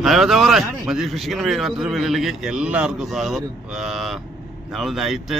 ഹയോജവറെ മജീഷ് ഫിഷിങ്ങിന് മറ്റൊരു വീട്ടിലേക്ക് എല്ലാവർക്കും സ്വാഗതം. ഞങ്ങൾ നൈറ്റ്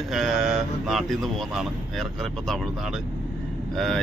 നാട്ടിൽ നിന്ന് പോകുന്നതാണ്. ഏറെക്കുറെ ഇപ്പോൾ തമിഴ്നാട്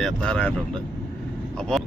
എത്താറായിട്ടുണ്ട്. അപ്പോൾ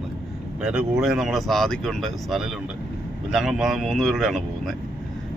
പേര് കൂടെ നമ്മുടെ സാധിക്കുണ്ട് സനലുണ്ട് അപ്പോൾ ഞങ്ങൾ മൂന്ന് പേരുടെയാണ് പോകുന്നത്.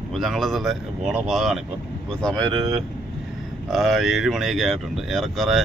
അപ്പോൾ ഞങ്ങളതിലെ പോണ ഭാഗമാണിപ്പോൾ ഇപ്പോൾ സമയം ഒരു ഏഴ് മണിയൊക്കെ ആയിട്ടുണ്ട്. ഏറെക്കുറെ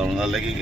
തമിഴ്നാട്ടിലേക്ക്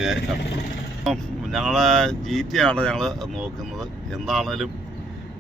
ഞങ്ങളെ ജി ടി ആണ് ഞങ്ങൾ നോക്കുന്നത്. എന്താണേലും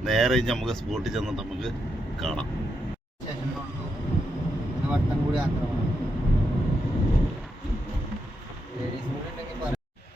നേരെ നമുക്ക് സ്പോട്ടിൽ ചെന്നിട്ട് നമുക്ക് കാണാം.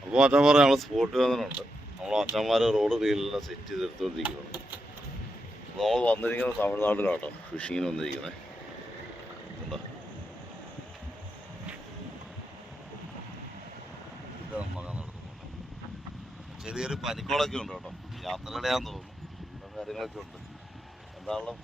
അപ്പോൾ അച്ഛന്മാർ ഞങ്ങൾ സ്പോട്ടിൽ വന്നിട്ടുണ്ട്. നമ്മൾ അച്ഛന്മാർ റോഡ് റീലെല്ലാം സെറ്റ് ചെയ്തെടുത്തോണ്ടിരിക്കുകയാണ് നമ്മൾ വന്നിരിക്കുന്നത് തമിഴ്നാട്ടിലാട്ടോ ഫിഷിങ്ങിന് വന്നിരിക്കുന്നത് ചെറിയൊരു പനിക്കോളൊക്കെ ഉണ്ട് കേട്ടോ യാത്രയുടെയാന്ന് തോന്നുന്നു. കാര്യങ്ങളൊക്കെ ഉണ്ട്. എന്താണല്ലോ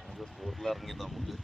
നമുക്ക് സ്പോട്ടിൽ ഇറങ്ങി നമുക്ക്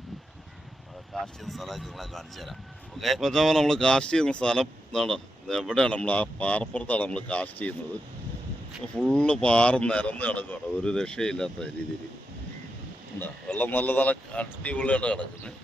കാസ്റ്റ് ചെയ്യുന്ന സ്ഥലമൊക്കെ നിങ്ങളെ കാണിച്ചു തരാം. ഓക്കെ അപ്പോൾ നമ്മൾ കാസ്റ്റ് ചെയ്യുന്ന സ്ഥലം ഇത് എവിടെയാണ് നമ്മൾ ആ പാറപ്പുറത്താണ് നമ്മൾ കാസ്റ്റ് ചെയ്യുന്നത്. ഫുള്ള് പാറ നിരന്ന് കിടക്കുകയാണ് ഒരു രക്ഷയില്ലാത്ത രീതിയിൽ. എന്താ വെള്ളം നല്ല നല്ല അടിപൊളിയായിട്ട് കിടക്കുന്നത്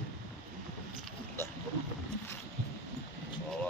എന്താ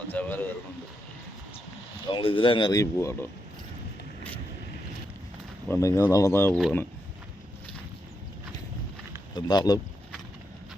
അച്ഛന്മാർ വരുന്നുണ്ട്. നമ്മൾ ഇതിലങ്ങ് ഇറങ്ങി പോവാ കേട്ടോ നല്ലതായി പോവാണ്. എന്താളും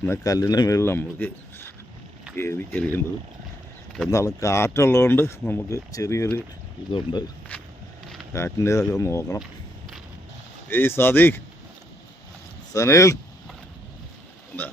എന്നാൽ കല്ലിന്റെ മുകളിൽ നമുക്ക് കയറി എറിയേണ്ടത്. എന്നാലും കാറ്റുള്ളതുകൊണ്ട് നമുക്ക് ചെറിയൊരു ഇതുണ്ട്. കാറ്റിന്റെതൊക്കെ നോക്കണം. ഏയ് സാദിഖ് സനിൽ. എന്താ?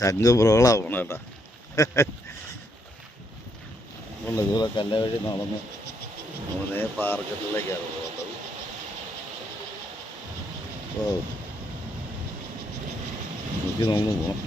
ചങ്ക് പ്രോളാ പോണ കേട്ടാ. നമ്മൾ ഇതുപോലെ കല്ല വഴി നടന്ന് നമ്മളെ പാർക്കറ്റിലേക്കാണ് പോകുന്നത് നോക്കി നമ്മൾ പോകണം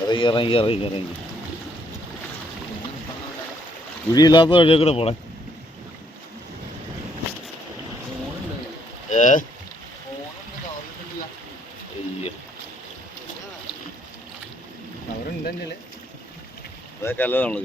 ഇറങ്ങി ഇറങ്ങി ഇറങ്ങി ഇറങ്ങി കുഴിയില്ലാത്ത വഴിയെ കൂടെ പോണേ. ഏ? അയ്യോ. അതൊക്കെ അല്ല നമ്മൾ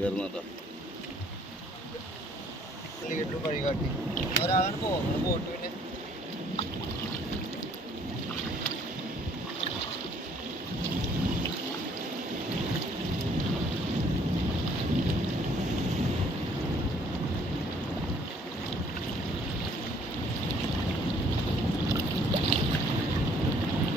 ലീഡർ വഴി കാട്ടി. ഒരാളാണ് പോകുന്നത് ബോട്ട് പിന്നെ.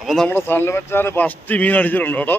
അപ്പൊ നമ്മുടെ സല്ലമച്ചാന് ഫസ്റ്റ് മീൻ അടിച്ചിട്ടുണ്ട് കേട്ടോ.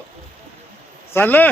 സല്ലേ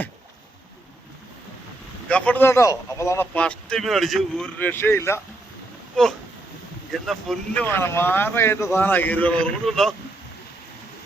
കേട്ടോ അപ്പൊ നമ്മളെ ഫസ്റ്റ് ടൈമിൽ അടിച്ചു. ഒരു രക്ഷയില്ല. ഓ എന്റെ പൊന്നു മാന. മാറയായിട്ട് സാധനം കയറി ഓർമ്മണ്ടോ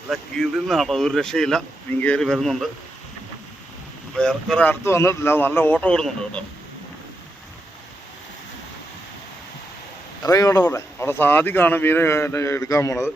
അല്ല കിടുന്നാട്ടോ ഒരു രക്ഷയില്ല. മീൻ കയറി വരുന്നുണ്ട്. വേറെ ഏറെക്കുറെ അടുത്ത് വന്നിട്ടില്ല. നല്ല ഓട്ടം ഓടുന്നുണ്ട് കേട്ടോ. ഇറങ്ങി ഓട്ടെ അവിടെ അവിടെ സാധിക്കാണ് മീനെ എടുക്കാൻ പോണത്.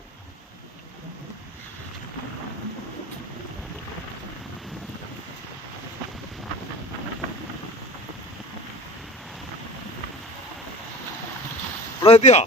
എത്തിയോ?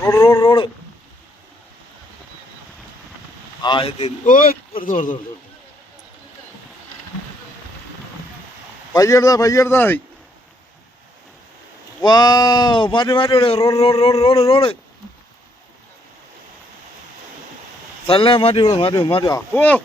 Road road road. ആ എത്തി ഓ വെറുതെ വെറുതെ പയ്യെടുത്താ പയ്യെടുത്താ മതി. വാ മാറ്റി മാറ്റി. Road road road road road. സ്ഥലം മാറ്റി വിടും മാറ്റി മാറ്റി ഓ.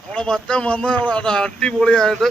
നമ്മളെ മറ്റം വന്ന് അടിപൊളിയായിട്ട്.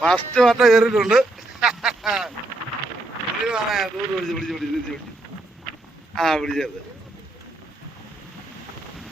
ഫസ്റ്റ് വട്ടം കയറിയിട്ടുണ്ട്. ആ പിടിച്ചത്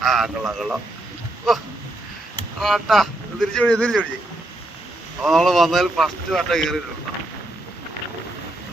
ആ കൊള്ളാം കൊള്ളാം ആട്ടാ തിരിച്ചു പിടി തിരിച്ചു പിടിച്ച് അപ്പോൾ നമ്മൾ ഫസ്റ്റ് വട്ട കയറിയിട്ടുണ്ട്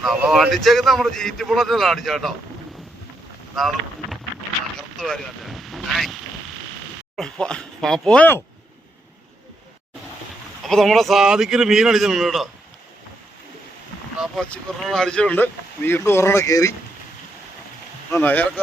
നമ്മൾ അടിച്ചേക്കുന്ന നമ്മുടെ ജീറ്റ് ബുള്ളറ്റല്ല അടിച്ച കേട്ടോ നാളെ തകർത്ത് വരും പോയോ? അപ്പൊ നമ്മുടെ സാധിക്കൊരു മീൻ അടിച്ചിട്ടുണ്ട് കേട്ടോ. അപ്പൊ ഒരെണ്ണം അടിച്ചിട്ടുണ്ട്. വീണ്ടും ഒരെണ്ണം കയറി.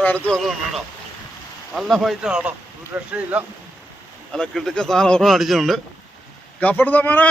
അടുത്ത് കേട്ടോ. നല്ല ഫൈറ്റാണ് കേട്ടോ. ഒരു രക്ഷയില്ല. നല്ല കിട്ടുക്ക സാധനം ഒരെണ്ണം അടിച്ചിട്ടുണ്ട്. കപ്പെടുത്ത മോനെ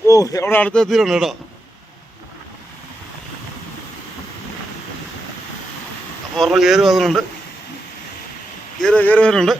ഓ എവിടെ അടുത്ത് എത്തിയിട്ടുണ്ട് കേട്ടോ. അപ്പോൾ ഒരെണ്ണം കയറി വന്നിട്ടുണ്ട്. കയറി കയറി വരുന്നുണ്ട്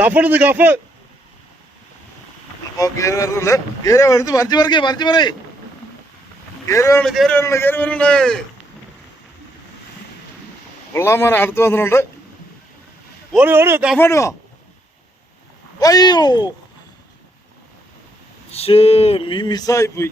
ഗഫ് എടുത്ത് ഗഫ്. കേറി വരുന്നുണ്ട്. കേറി എടുത്ത് മറിച്ച് പറക്കേ മറിച്ച് പറയേ കേറി വരണം കേറി വരണം കേറി വരണ്ട്. കൊള്ളാമാന അടുത്ത് വന്നിട്ടുണ്ട്. ഓടി ഓടി ഗഫാട് വാ. അയ്യോ. മീൻ മിസ്സായി പോയി.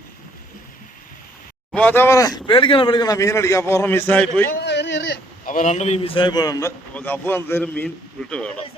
അപ്പൊ അതാ പറ പേടിക്കണം പേടിക്കണം മീൻ അടിക്കാം അപ്പൊ ഒരെണ്ണം മിസ്സായി പോയി. അപ്പൊ രണ്ട് മീൻ മിസ്സായി പോയുണ്ട് അപ്പൊ കഫ് വന്നേരും മീൻ വിട്ട് വേണം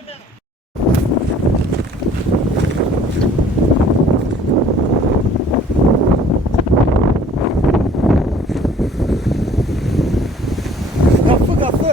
കഫ് കഫ്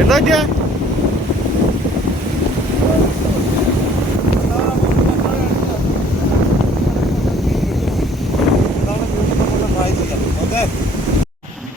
എന്താ പറ്റിയാ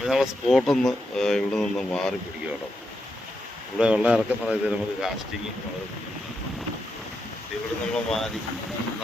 ഞങ്ങൾ സ്പോട്ടൊന്ന് ഇവിടെ നിന്ന് മാറി പിടിക്കണം ഇവിടെ വെള്ളം ഇറക്കം പറയുന്നത് നമുക്ക് കാസ്റ്റിങ് ഇവിടെ നമ്മൾ മാറി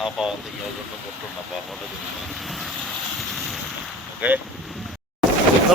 ആ ഭാഗത്തേക്ക് അതുകൊണ്ട് പൊട്ടുണ്ട് അപ്പം അങ്ങോട്ട് ഓക്കെ?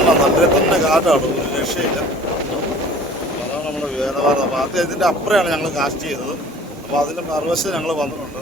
നല്ല തന്നെ കാറ്റാണ് ഒരു രക്ഷയില്ല. അതാണ് നമ്മൾ വേദവാദം അപ്പോൾ അത് ഇതിന്റെ അപ്പുറമാണ് ഞങ്ങൾ കാസ്റ്റ് ചെയ്തത്. അപ്പോൾ അതിന്റെ മറുവശം ഞങ്ങൾ വന്നിട്ടുണ്ട്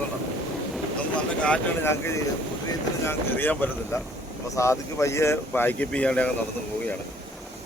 അത് നല്ല കാറ്റാണ്. ഞങ്ങൾക്ക് പുതിയ ഞങ്ങൾക്ക് എറിയാൻ പറ്റുന്നില്ല അപ്പോൾ സാധിക്ക് പയ്യെ ബാക്കപ്പ് ചെയ്യാണ്ട് ഞങ്ങൾ നടന്നു പോവുകയാണ്.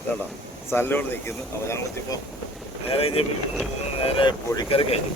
കേട്ടോ സ്ഥലത്തോട് നിൽക്കുന്നു. അപ്പോൾ ഞങ്ങൾ ഇപ്പോൾ നേരെ നേരെ പുഴിക്കര കഴിഞ്ഞു.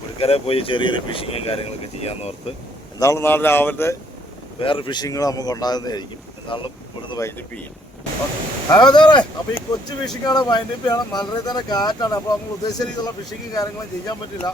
പുഴിക്കര പോയി ചെറിയൊരു ചെറിയ ഫിഷിങ്ങും കാര്യങ്ങളൊക്കെ ചെയ്യാമെന്ന് ഓർത്ത്. എന്നാലും നാളെ രാവിലെ വേറെ ഫിഷിങ്ങൾ നമുക്ക് ഉണ്ടാകുന്നതായിരിക്കും. എന്നാലും ഇവിടുന്ന് വൈൻഡപ്പ് ചെയ്യും. അപ്പൊ ഈ കൊച്ചു ഫിഷിംഗ് ആണ് വൈൻഡപ്പ് ചെയ്യണം. നല്ല തന്നെ കാറ്റാണ്. അപ്പൊ നമ്മൾ ഉദ്ദേശിച്ച രീതിയിലുള്ള ഫിഷിങ്ങും കാര്യങ്ങളും ചെയ്യാൻ പറ്റില്ല.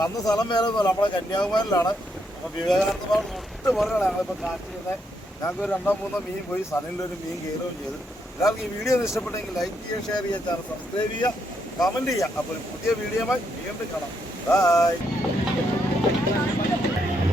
വന്ന സ്ഥലം വേറെ ഒന്നുമല്ല. നമ്മുടെ കന്യാകുമാരിലാണ്. അപ്പൊ വിവേകാനന്ദ തൊട്ട് പുറകെയാണ് ഞങ്ങളിപ്പോ കാറ്റ് ചെയ്യുന്നത് ഞങ്ങൾക്ക് രണ്ടോ മൂന്നോ മീൻ പോയി സനിലൊരു മീൻ കയറുകയും ചെയ്തു. എല്ലാവർക്കും ഈ വീഡിയോ ഇഷ്ടപ്പെട്ടെങ്കിൽ ലൈക്ക് ചെയ്യുക ഷെയർ ചെയ്യുക ചാനൽ സബ്സ്ക്രൈബ് ചെയ്യുക കമന്റ് ചെയ്യുക. അപ്പോൾ പുതിയ വീഡിയോയുമായി വീണ്ടും കാണാം. ബൈ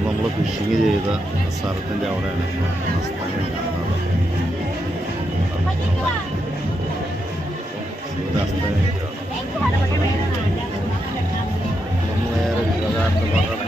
നമ്മൾ ഫിഷിങ് ചെയ്ത സ്ഥലത്തിന്റെ അവിടെയാണ് സ്ഥലം കാണുന്നത് നമ്മൾ നേരെ വിവേകാനന്ദ പറഞ്ഞ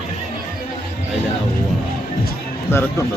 അതിലാണ് പോവാണ് തിരക്കുണ്ട്?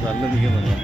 സ്ഥലം നിൽക്കുന്നുണ്ട്.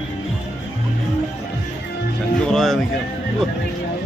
ശംഖ് പുറകെ നിൽക്കുന്നു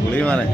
പുളിമാനെ.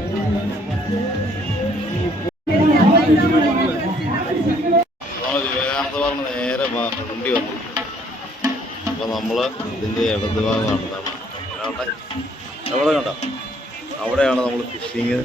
നമ്മൾ വിവേകാനന്ദ പറഞ്ഞ നേരെ വണ്ടി വന്നു. അപ്പൊ നമ്മൾ ഇതിന്റെ ഇടത് ഭാഗമാണ്. അവിടെ കണ്ടോ? അവിടെയാണ് നമ്മൾ ഫിഷിങ്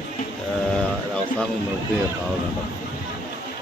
അവസാനം നിർത്തി സാധനം കണ്ടോ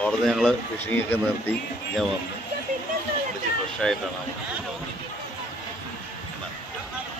അവിടെ ഞങ്ങൾ ഫിഷിങ്ങൊക്കെ നിർത്തി ഞാൻ വന്നു. ഫ്രഷ് ആയിട്ടാണ് നമ്മൾ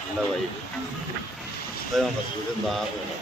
നല്ല വൈബ് ഇതാണ് സൂര്യൻ താറുണ്ട്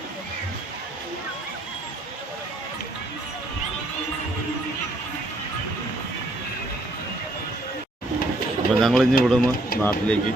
അപ്പം ഞങ്ങളിഞ്ഞ് ഇവിടുന്ന് നാട്ടിലേക്ക്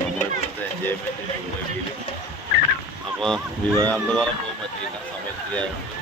നമ്മുടെ ഇവിടുത്തെ എൻജോയ്മെന്റ് അപ്പോൾ വിവേകാനന്ദപാറ പോകാൻ പറ്റിയില്ല. സമയത്തിലായതുകൊണ്ട്